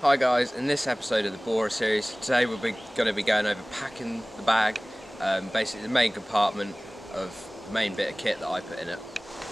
Hi guys, in this episode of the Bora series, today we're going to be going over packing the bag, um, basically the main compartment of the main bit of kit that I put in it.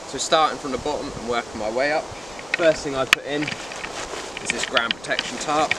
So starting from the bottom and working my way up, first thing I put in is this ground protection tarp.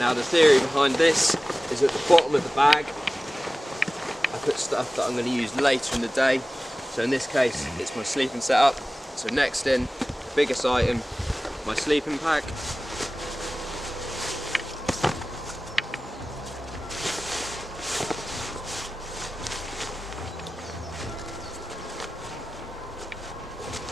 Now the theory behind this is at the bottom of the bag I put stuff that I'm going to use later in the day so in this case it's my sleeping setup. So next in the biggest item my sleeping pack.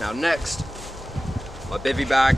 Now next, my bivy bag,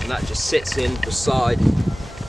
and that just sits in beside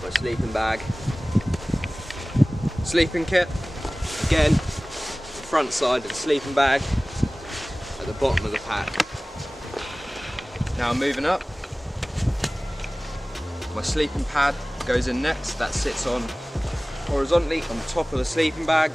my sleeping bag. Sleeping kit, again, front side of the sleeping bag, at the bottom of the pack. Now moving up, my sleeping pad goes in next, that sits on horizontally on top of the sleeping bag.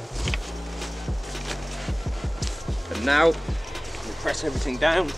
And now we press everything down,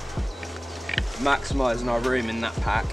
maximising our room in that pack.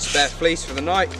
Spare fleece for the night,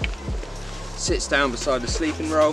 sits down beside the sleeping roll.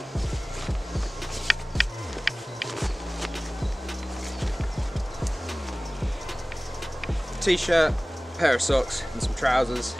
T-shirt, pair of socks and some trousers.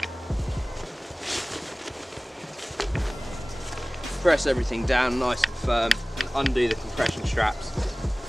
Press everything down nice and firm and undo the compression straps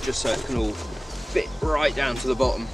just so it can all fit right down to the bottom.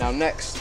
Now next,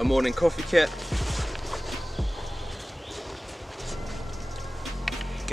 a morning coffee kit.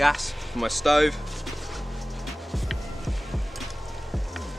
Gas for my stove.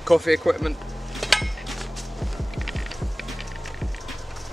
Coffee equipment.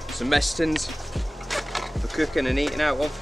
Some mess tins for cooking and eating out of.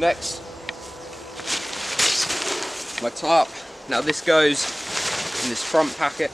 Next, my tarp. Now this goes in this front packet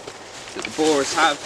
that the Boras have.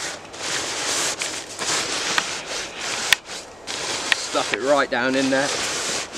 Stuff it right down in there.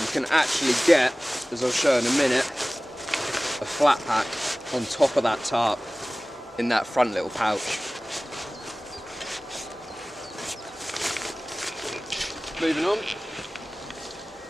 You can actually get, as I'll show in a minute, a flat pack on top of that tarp in that front little pouch. Moving on,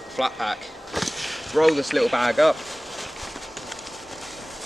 flat pack. Roll this little bag up,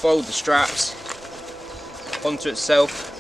fold the straps onto itself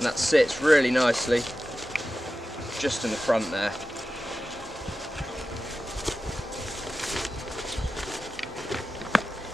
and that sits really nicely just in the front there.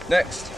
Next,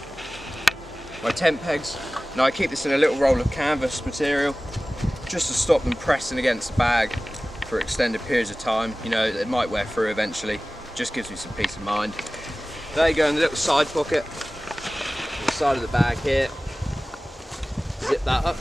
my tent pegs. Now I keep this in a little roll of canvas material just to stop them pressing against the bag for extended periods of time. You know, it might wear through eventually. Just gives me some peace of mind. There you go in the little side pocket, the side of the bag here. Zip that up.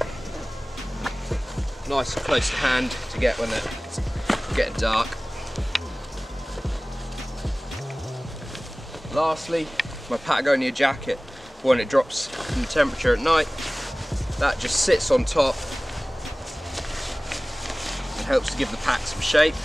Nice close to hand to get when it's getting dark. Lastly, my Patagonia jacket when it drops in temperature at night. That just sits on top and helps to give the pack some shape.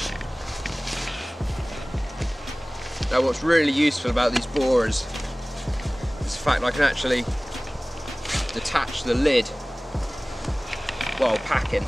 Now what's really useful about these Boras is the fact I can actually detach the lid while packing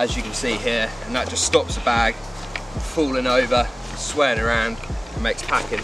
as you can see here and that just stops the bag from falling over, swaying around and makes packing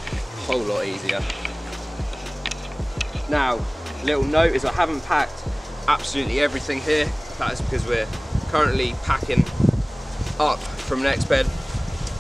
whole lot easier. Now, little note is I haven't packed absolutely everything here. That is because we're currently packing up from next bed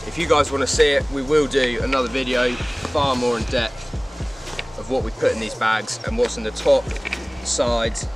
if you guys want to see it, we will do another video far more in depth of what we put in these bags and what's in the top, sides,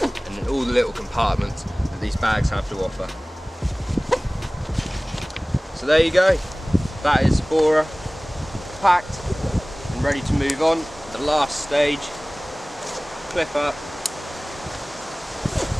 and all the little compartments that these bags have to offer. So there you go. That is Bora packed and ready to move on. The last stage, clip up,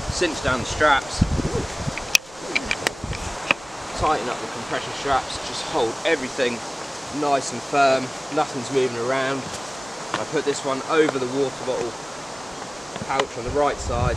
cinch down the straps, tighten up the compression straps, just hold everything nice and firm, nothing's moving around. I put this one over the water bottle pouch on the right side,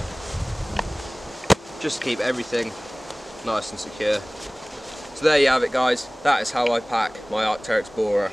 just keep everything nice and secure. So there you have it guys, that is how I pack my Arc'teryx Bora